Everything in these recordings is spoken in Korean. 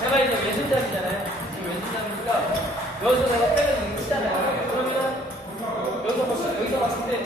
제가 이제 왼손잡이잖아요. 지금 왼손잡이니까 여기서 내가 때려 넣는 거잖아요. 그러면 여기서 봤을 때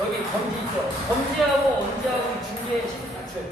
여기 검지 있죠? 검지하고 언지하고 중계에 맞춰요.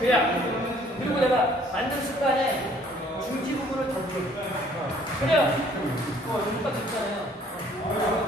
그래야. 그리고 내가 만든 순간에 중지 부분을 던져. 그래요. 어, 이거 똑같이 있잖아요.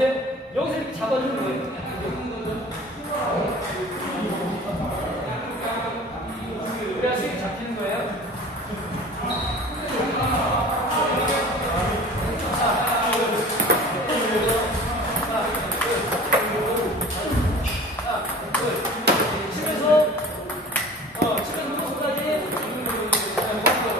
여기서, 여기서 이렇게 잡아주는 거예요.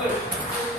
Good.